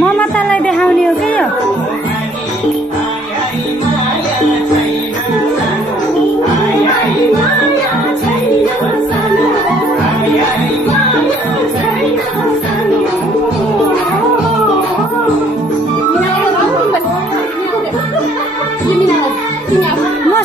ममतालाई देखाउने हो कि यो?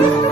love.